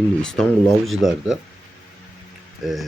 Şimdi İstanbul Avcılar'da eee,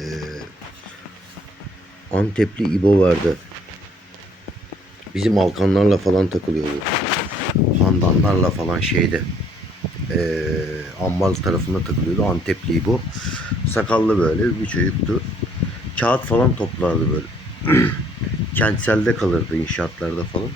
Antepli İbo vardı. Bizim Alkanlarla falan takılıyordu. Handanlarla falan şeyde. Eee Ammal tarafında takılıyordu. Antepli İbo. Sakallı böyle bir çocuktu. Kağıt falan toplardı böyle. Kentselde kalırdı inşaatlarda falan.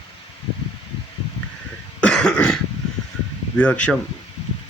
bir akşam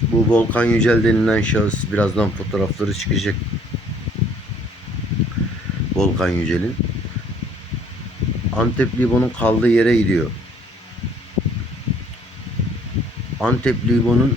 bu Volkan Yücel denilen şahıs birazdan fotoğrafları çıkacak. Volkan Yücel'in. Antepli İbo'nun kaldığı yere gidiyor. Antepli İbo'nun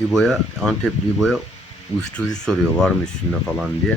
İbo'ya, Antepli İbo'ya uyuşturucu soruyor var mı üstünde falan diye.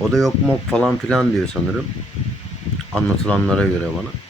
O da yok mok falan filan diyor sanırım. Anlatılanlara göre bana.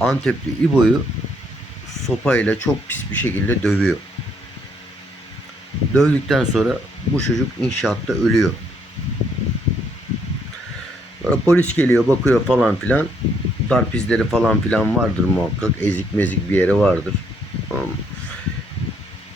Antepli İbo'yu sopayla çok pis bir şekilde dövüyor. Dövdükten sonra bu çocuk inşaatta ölüyor. Sonra polis geliyor bakıyor falan filan. Darp izleri falan filan vardır muhakkak. Ezik mezik bir yere vardır.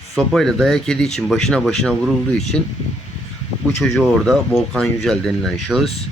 Sopayla dayak yediği için başına başına vurulduğu için bu çocuğu orada Volkan Yücel denilen şahıs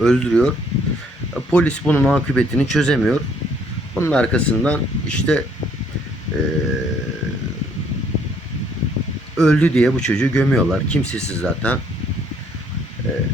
öldürüyor. Polis bunun akıbetini çözemiyor. Bunun arkasından işte eee, öldü diye bu çocuğu gömüyorlar. Kimsesiz zaten. Eee,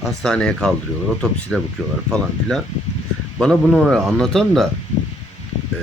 hastaneye kaldırıyorlar. Otopside bakıyorlar falan filan. Bana bunu anlatan da eee,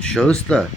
şahıs da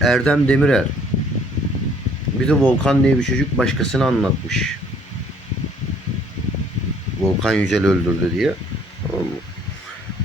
Erdem Demirer. Bir de Volkan diye bir çocuk başkasına anlatmış. Volkan Yücel öldürdü diye.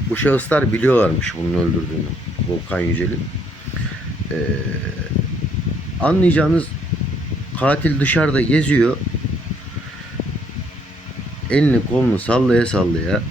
Bu şahıslar biliyorlarmış bunun öldürdüğünü. Volkan Yücel'in. Ee, anlayacağınız katil dışarıda geziyor. Elini kolunu sallaya sallaya.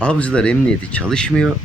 Avcılar emniyeti çalışmıyor.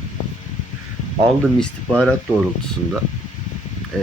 Aldım istihbarat doğrultusunda. Ee,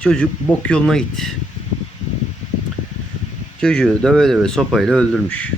çocuk bok yoluna gitti. Çocuğu döve döve sopayla öldürmüş.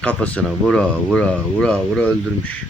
Kafasına vura vura vura vura öldürmüş.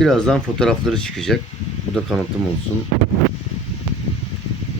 Birazdan fotoğrafları çıkacak. Bu da kanıtım olsun.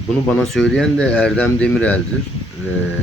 Bunu bana söyleyen de Erdem Demirel'dir. Ee,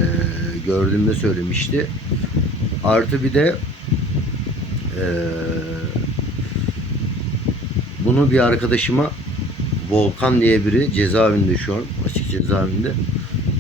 gördüğümde söylemişti. Artı bir de ee, bunu bir arkadaşıma Volkan diye biri cezaevinde şu an açık cezaevinde.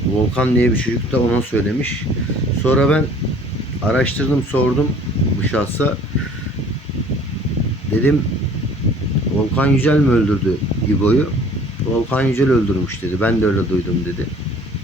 Volkan diye bir çocuk da ona söylemiş. Sonra ben araştırdım sordum bu şahsa. Dedim Volkan Yücel mi öldürdü İbo'yu? Volkan Yücel öldürmüş dedi. Ben de öyle duydum dedi.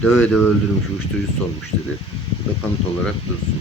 Döve döve öldürmüş, uyuşturucu sormuş dedi. Bu da kanıt olarak dursun.